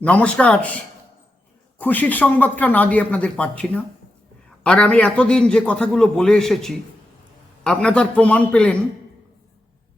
নমস্কার। খুশির সংবাদটা না দিয়ে আপনাদের পাচ্ছি না। আর আমি এতদিন যে কথাগুলো বলে এসেছি, আপনার তার প্রমাণ পেলেন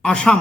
আসাম।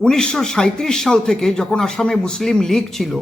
উনিশশো সাঁইত্রিশ সাল থেকে যখন আসামে মুসলিম লীগ ছিল,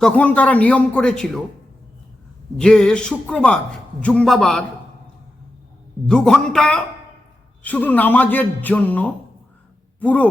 তখন তারা নিয়ম করেছিল যে শুক্রবার জুম্বাবার দু ঘণ্টা শুধু নামাজের জন্য পুরো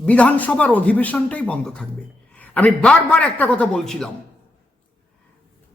বিধানসভার অধিবেশনটাই বন্ধ থাকবে। আমি বারবার একটা কথা বলছিলাম।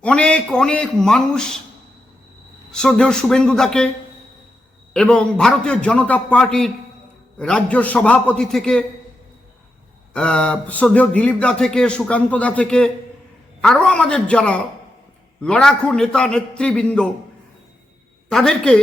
অনেক অনেক মানুষ শ্রদ্ধেয় শুভেন্দুদাকে এবং ভারতীয় জনতা পার্টির রাজ্য সভাপতি থেকে শ্রদ্ধেয় দিলীপ দা থেকে, সুকান্ত দা থেকে, আরও আমাদের যারা লড়াকু নেতা, নেতৃবৃন্দ, তাদেরকে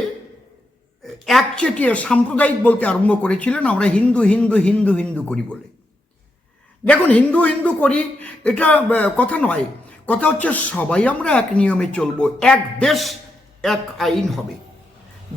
একচেটিয়া সাম্প্রদায়িক বলতে আরম্ভ করেছিলেন, আমরা হিন্দু হিন্দু হিন্দু হিন্দু করি বলে। দেখুন, হিন্দু হিন্দু করি, এটা কথা নয়। কথা হচ্ছে সবাই আমরা এক নিয়মে চলবো, এক দেশ, এক আইন হবে।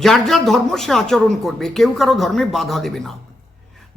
যার যার ধর্ম সে আচরণ করবে, কেউ কারও ধর্মে বাধা দেবে না।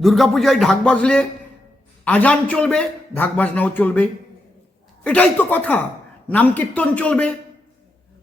দুর্গাপূজায় ঢাক বাজলে আজান চলবে, ঢাক বাজনাও চলবে। এটাই তো কথা। নাম কীর্তন চলবে,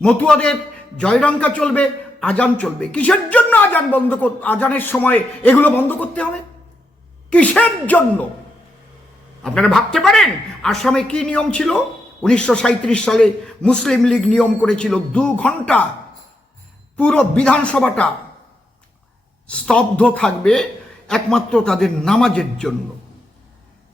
মতুয়াদের জয়রাঙ্কা চলবে, আজান চলবে। কিসের জন্য আজান বন্ধ আজানের সময় এগুলো বন্ধ করতে হবে? কিসের জন্য? আপনারা ভাবতে পারেন, আসামে কি নিয়ম ছিল? উনিশশো সাঁইত্রিশ সালে মুসলিম লীগ নিয়ম করেছিল দু ঘণ্টা পুরো বিধানসভাটা স্তব্ধ থাকবে, একমাত্র তাদের নামাজের জন্য।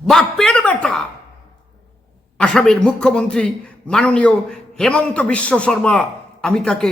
বাপের বেটা! আসামের মুখ্যমন্ত্রী মাননীয় হেমন্ত বিশ্ব শর্মা, আমি তাকে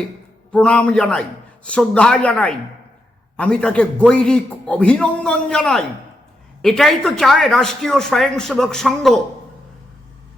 প্রণাম জানাই, শ্রদ্ধা জানাই, আমি তাকে গৈরিক অভিনন্দন জানাই। এটাই তো চায় রাষ্ট্রীয় স্বয়ংসেবক সংঘ।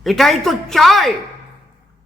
এটাই তো চায়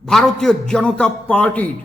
ভারতীয় জনতা পার্টির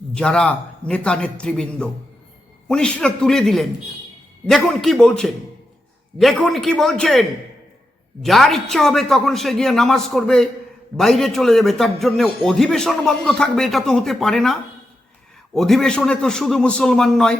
যারা নেতা নেতৃবৃন্দ। উনি সেটা তুলে দিলেন। দেখুন কি বলছেন। দেখুন কি বলছেন। যার ইচ্ছা হবে তখন সে গিয়ে নামাজ করবে, বাইরে চলে যাবে, তার জন্য অধিবেশন বন্ধ থাকবে, এটা তো হতে পারে না। অধিবেশনে তো শুধু মুসলমান নয়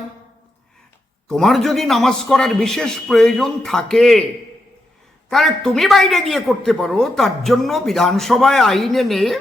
তোমার যদি নামাজ করার বিশেষ প্রয়োজন থাকে তাহলে তুমি বাইরে গিয়ে করতে পারো। তার জন্য বিধানসভায় আইন এনে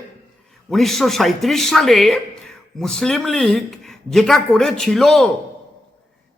উনিশশো সাঁইত্রিশ সালে মুসলিম লীগ যেটা করেছিল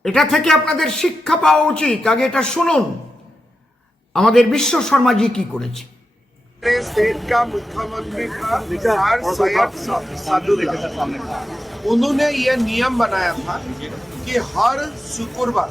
এটা থেকে আপনাদের শিক্ষা পাওয়া উচিত। আগে এটা শুনুন। আমাদের বিশ্ব শর্মাজি কি করেছে? স্টেট কা মুখ্যমন্ত্রী उन्होंने ये नियम बनाया था कि हर शुक्रवार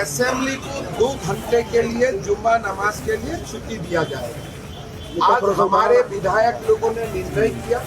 असेंबली को दो घंटे के लिए जुम्मा नमाज़ के लिए छुट्टी दिया जाए। आज हमारे विधायक लोगों ने निर्णय किया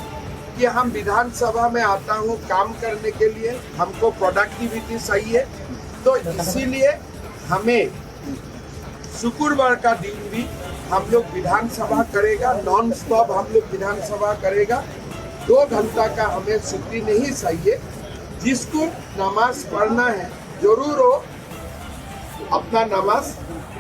कि हम विधानसभा में आता हूँ काम करने के लिए हमको प्रोडक्टिविटी चाहिए तो इसीलिए हमें शुक्रवार का दिन भी हम लोग विधानसभा करेगा नॉन स्टॉप हम लोग विधानसभा करेगा। दो घंटा का हमें छुट्टी नहीं चाहिए जिसको नमाज पढ़ना है जरूर हो अपना नमाज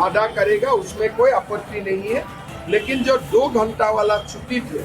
अदा करेगा उसमें कोई आपत्ति नहीं है लेकिन जो दो घंटा वाला छुट्टी थे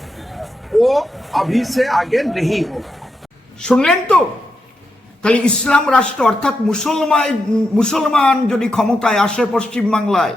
वो अभी से आगे नहीं होगा শুনলেন তো তাহলে ইসলাম রাষ্ট্র অর্থাৎ মুসলমান মুসলমান যদি ক্ষমতায় আসে পশ্চিমবাংলায়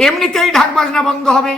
এমনিতেই ঢাক বাজনা বন্ধ হবে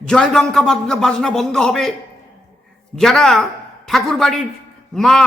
জয়ডঙ্কা বাজনা- বাজনা বন্ধ হবে যারা ঠাকুরবাড়ির মা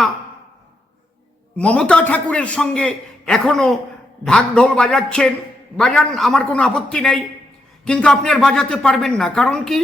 মমতা ঠাকুরের সঙ্গে এখনও ঢাক ঢোল বাজাচ্ছেন, বাজান আমার কোনো আপত্তি নেই, কিন্তু আপনি আর বাজাতে পারবেন না। কারণ কি?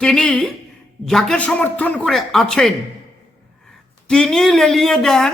তিনি যাকে সমর্থন করে আছেন, তিনি লেলিয়ে দেন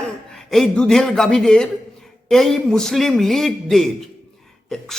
এই দুধেল গাভীদের, এই মুসলিম লীগদের।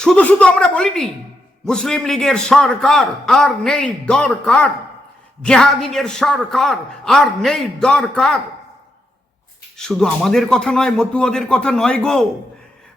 শুধু শুধু আমরা বলিনি, মুসলিম লীগের সরকার আর নেই, দরকার। জেহাদিনের সরকার আর নেই দরকার। শুধু আমাদের কথা নয়, মতুয়াদের কথা নয় গো।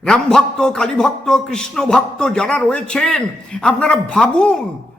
রাম ভক্ত, কালী ভক্ত, কৃষ্ণ ভক্ত যারা রয়েছেন, আপনারা ভাবুন,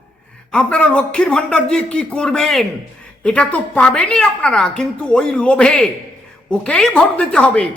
আপনারা লক্ষ্মীর ভাণ্ডার দিয়ে কি করবেন? এটা তো পাবেনই আপনারা, কিন্তু ওই লোভে ওকেই ভোট দিতে হবে।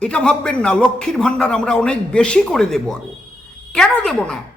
এটা ভাববেন না, লক্ষ্মীর ভাণ্ডার আমরা অনেক বেশি করে দেবো আরও। কেন দেব না?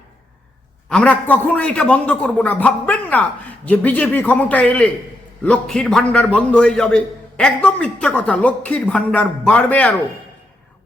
আমরা কখনো এটা বন্ধ করব না। ভাববেন না যে বিজেপি ক্ষমতা এলে লক্ষ্মীর ভাণ্ডার বন্ধ হয়ে যাবে। একদম মিথ্যা কথা, লক্ষ্মীর ভাণ্ডার বাড়বে আরও।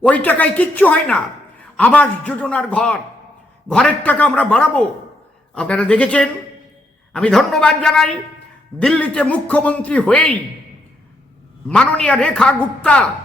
ওই টাকায় কিচ্ছু হয় না। আবাস যোজনার ঘর, ঘরের টাকা আমরা বাড়াবো। আপনারা দেখেছেন? আমি ধন্যবাদ জানাই দিল্লিতে মুখ্যমন্ত্রী হয়েই মাননীয় রেখা গুপ্তা,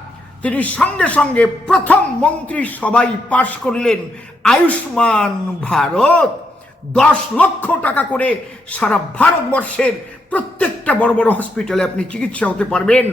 তিনি সঙ্গে সঙ্গে প্রথম মন্ত্রী সবাই পাশ করলেন আয়ুষ্মান ভারত। দশ লক্ষ টাকা করে সারা ভারতবর্ষের প্রত্যেকটা বড় বড় হসপিটালে আপনি চিকিৎসা হতে পারবেন।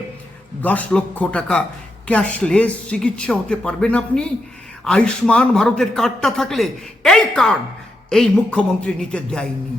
দশ লক্ষ টাকা ক্যাশলেস চিকিৎসা হতে পারবেন আপনি। আয়ুষ্মান ভারতের কার্ডটা থাকলে এই কার্ড এই মুখ্যমন্ত্রী নিতে দেয়নি।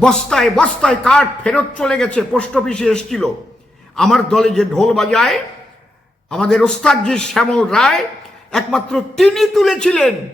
বস্তায় বস্তায় কার্ড ফেরত চলে গেছে পোস্ট অফিসে এসছিল। আমার দলে যে ঢোল বাজায়, আমাদের ওস্তাদজি শ্যামল রায়, একমাত্র তিনি তুলেছিলেন।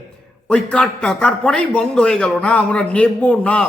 ওই কার্ডটা তারপরেই বন্ধ হয়ে গেল। না, আমরা নেব না।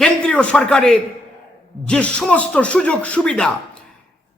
কেন্দ্রীয় সরকারের যে সমস্ত সুযোগ সুবিধা,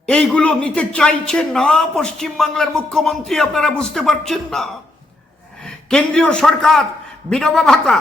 এইগুলো নিতে চাইছে না পশ্চিমবাংলার মুখ্যমন্ত্রী, আপনারা বুঝতে পারছেন না। কেন্দ্রীয় সরকার বিধবা ভাতা,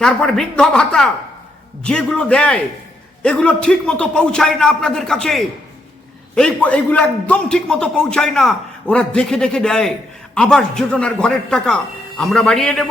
তারপর বৃদ্ধ ভাতা যেগুলো দেয়, এগুলো ঠিক মতো পৌঁছায় না আপনাদের কাছে। এই এইগুলো একদম ঠিক মতো পৌঁছায় না। ওরা দেখে দেখে দেয়। আবাস যোজনার ঘরের টাকা আমরা বাড়িয়ে দেব।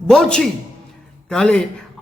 বলছি, তাহলে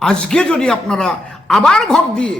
আজকে যদি আপনারা আবার ভোট দিয়ে,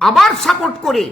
আবার সাপোর্ট করে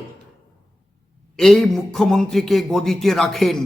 এই মুখ্যমন্ত্রীকে গদিতে রাখেন,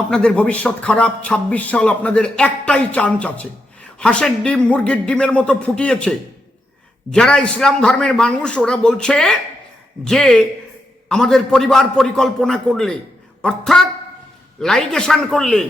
আপনাদের ভবিষ্যৎ খারাপ ২৬ সাল আপনাদের একটাই চান্স আছে। হাঁসের ডিম, মুরগির ডিমের মতো ফুটিয়েছে। যারা ইসলাম ধর্মের মানুষ, ওরা বলছে যে আমাদের পরিবার পরিকল্পনা করলে, অর্থাৎ লাইগেশন করলে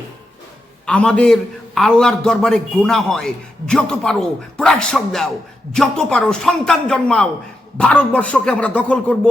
আমাদের আল্লাহর দরবারে গুণা হয়। যত পারো প্রোডাকশন দাও, যত পারো সন্তান জন্মাও। ভারতবর্ষকে আমরা দখল করব।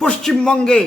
পশ্চিমবঙ্গে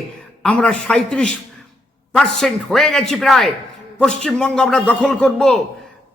আমরা সাঁত্রিশ পার্সেন্ট হয়ে গেছি প্রায়। পশ্চিমবঙ্গ আমরা দখল করব।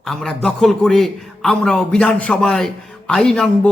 আমরা দখল করে আমরাও বিধানসভায় আইন আনব।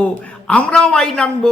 আমরাও আইন আনব।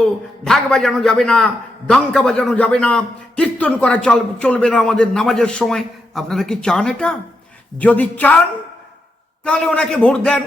ঢাক বাজানো যাবে না ডঙ্কা বাজানো যাবে না, কীর্তন করা চল, চলবে না আমাদের নামাজের সময়। আপনারা কি চান এটা? যদি চান তাহলে ওনাকে ভোট দেন।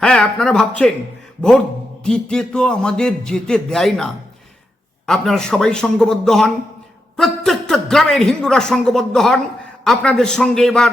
হ্যাঁ আপনারা ভাবছেন। ভোট দিতে তো আমাদের যেতে দেয় না। আপনারা সবাই সঙ্গবদ্ধ হন। প্রত্যেকটা গ্রামের হিন্দুরা সঙ্গবদ্ধ হন। আপনাদের সঙ্গে এবার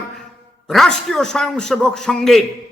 রাষ্ট্রীয় স্বয়ংসেবক সঙ্গে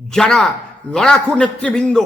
যারা লড়াকু নেতৃবৃন্দ,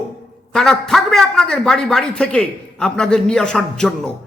তারা থাকবে আপনাদের বাড়ি বাড়ি থেকে আপনাদের নিয়ে আসার জন্য।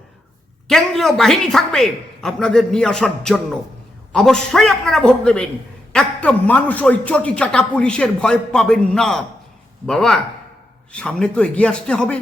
কেন্দ্রীয় বাহিনী থাকবে আপনাদের নিয়ে আসার জন্য। অবশ্যই আপনারা ভোট দেবেন। একটা মানুষ ওই চটি চাটা পুলিশের ভয় পাবেন না। বাবা, সামনে তো এগিয়ে আসতে হবে।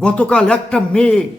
গতকাল একটা মেয়ে,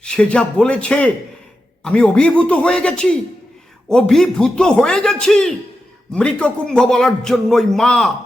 সে যা বলেছে, আমি অভিভূত হয়ে গেছি। অভিভূত হয়ে গেছি। মৃত কুম্ভ বলার জন্যই মা,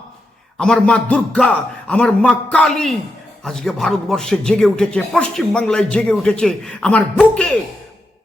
আমার মা দুর্গা, আমার মা কালী। আজকে ভারতবর্ষে জেগে উঠেছে পশ্চিম বাংলায় জেগে উঠেছে আমার বুকে।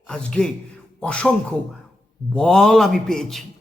আজকে অসংখ্য বল আমি পেয়েছি।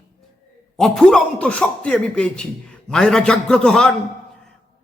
অফুরন্ত শক্তি আমি পেয়েছি। মায়েরা জাগ্রত হন।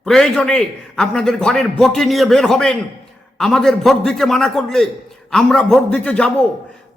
প্রয়োজনে আপনাদের ঘরের বটি নিয়ে বের হবেন। আমাদের ভোট দিতে মানা করলে আমরা ভোট দিতে যাব।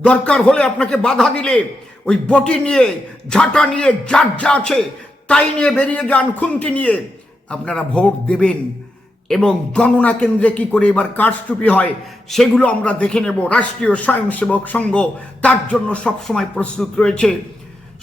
দরকার হলে আপনাকে বাধা দিলে ওই বটি নিয়ে, ঝাঁটা নিয়ে, যার যা আছে তাই নিয়ে বেরিয়ে যান খুন্তি নিয়ে। আপনারা ভোট দেবেন এবং গণনা কেন্দ্রে কি করে এবার কারচুপি হয় সেগুলো আমরা দেখে নেব। রাষ্ট্রীয় স্বয়ংসেবক সংঘ তার জন্য সবসময় প্রস্তুত রয়েছে।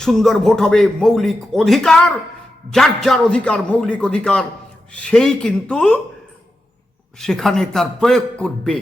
সুন্দর ভোট হবে মৌলিক অধিকার, যার যার অধিকার, মৌলিক অধিকার, সেই কিন্তু সেখানে তার প্রয়োগ করবে।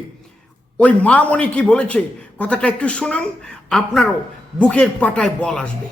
ওই মামনি কি বলেছে? কথাটা একটু শুনুন, আপনারও বুকের পাটায় বল আসবে।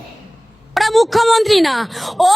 ওরা মুখ্যমন্ত্রী না। ও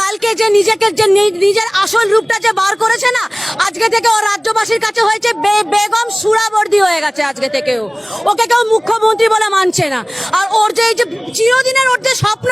কালকে যে নিজেকে যে নিজের আসল রূপটা যে বার করেছে না, আজকে থেকে ও রাজ্যবাসীর কাছে হয়েছে বেগম সুরাবর্দি হয়ে গেছে আজকে থেকে ও ওকে কেউ মুখ্যমন্ত্রী বলে মানছে না। আর ওর যে এই যে চিরদিনের ওর যে স্বপ্ন,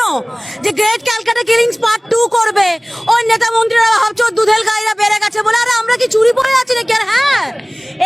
যে great Calcutta killings part two করবে, ওই নেতা মন্ত্রীরা ভাবছে ওর দুধেল গাইরা বেড়ে গেছে বলে, আরে আমরা কি চুরি পড়ে আছি নাকি? আর হ্যাঁ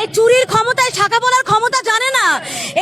এই চুরির ক্ষমতায় শাখা পলার ক্ষমতা জানে না।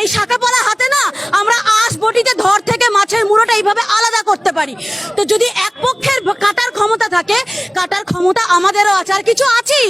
এই শাখা পলা হাতে না, আমরা আশ বটিতে ধর থেকে মাছের মুড়োটা এইভাবে আলাদা করতে পারি। তো যদি এক পক্ষের কাটার ক্ষমতা থাকে, কাটার ক্ষমতা আমাদেরও আছে। আর কিছু আছি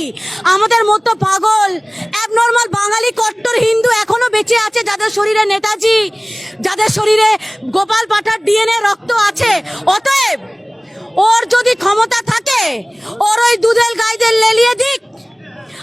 আমাদের মতো পাগল অ্যাবনর্মাল বাঙালি, কট্টর, হিন্দু এখনও বেঁচে আছে। যাদের শরীরে নেতাজি, যাদের শরীরে গোপাল পাঠার ডিএনএ রক্ত আছে। অতএব, ওর যদি ক্ষমতা থাকে, ওর ওই দুধেল গাইদের লেলিয়ে দিক।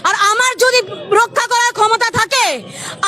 আর আমার যদি রক্ষা করার ক্ষমতা থাকে,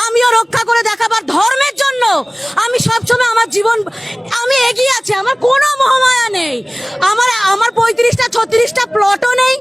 আমিও রক্ষা করে দেখাবার ধর্মের জন্য আমি সবসময় আমার জীবন, আমি এগিয়ে আছি। আমার কোনো আমার আমার পঁয়ত্রিশটা, ছত্রিশটা প্লটও নেই।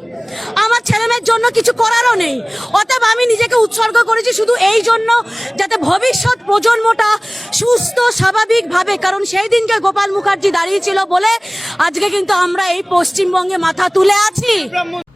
আমার ছেলেমেয়ের জন্য কিছু করারও নেই। অতএব আমি নিজেকে উৎসর্গ করেছি শুধু এই জন্য যাতে ভবিষ্যৎ প্রজন্মটা সুস্থ, স্বাভাবিকভাবে, কারণ সেই দিনকে গোপাল মুখার্জি দাঁড়িয়েছিল বলে আজকে কিন্তু আমরা এই পশ্চিমবঙ্গে মাথা তুলে আছি।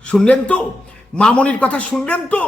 শুনলেন তো? মামনির কথা শুনলেন তো?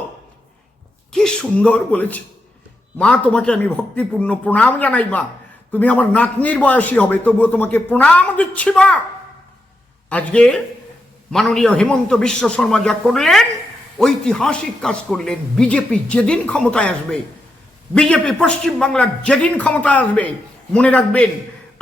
কি সুন্দর বলেছে। মা, তোমাকে আমি ভক্তিপূর্ণ প্রণাম জানাই, মা। তুমি আমার নাতনির বয়সী হবে, তবুও তোমাকে প্রণাম দিচ্ছি, মা। আজকে মাননীয় হেমন্ত বিশ্ব শর্মা যা করলেন, ঐতিহাসিক কাজ করলেন। বিজেপি যেদিন ক্ষমতায় আসবে, বিজেপি পশ্চিমবাংলার যেদিন ক্ষমতায় আসবে, মনে রাখবেন,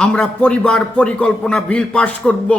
আমরা পরিবার পরিকল্পনা বিল পাশ করব,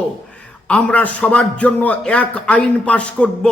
আমরা সবার জন্য এক আইন পাশ করব,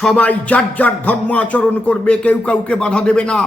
সবাই যার যার ধর্ম আচরণ করবে, কেউ কাউকে বাধা দেবে না।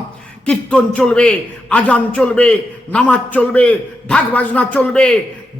কীর্তন চলবে, আজান চলবে, নামাজ চলবে, ঢাক বাজনা চলবে।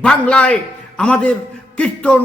বাংলায় আমাদের কীর্তন,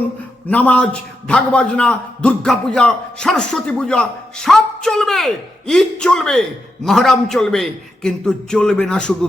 নামাজ, ঢাক বাজনা, দুর্গা পূজা, সরস্বতী পূজা, সব চলবে, ঈদ চলবে, মহরম চলবে, কিন্তু চলবে না শুধু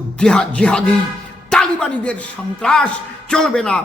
জিহাদি, তালিবানিদের সন্ত্রাস, চলবে না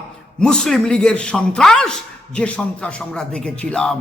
মুসলিম লীগের সন্ত্রাস, যে সন্ত্রাস আমরা দেখেছিলাম।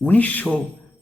উনিশশো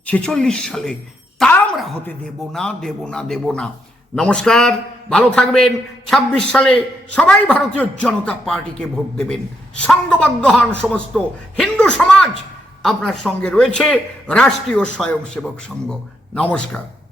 ছেচল্লিশ সালে তা আমরা হতে দেব না দেব না দেব না। নমস্কার, ভালো থাকবেন। ২৬ সালে সবাই ভারতীয় জনতা পার্টিকে ভোট দেবেন। সঙ্গবদ্ধ হন সমস্ত হিন্দু সমাজ আপনার সঙ্গে রয়েছে, রাষ্ট্রীয় স্বয়ংসেবক সংঘ। নমস্কার।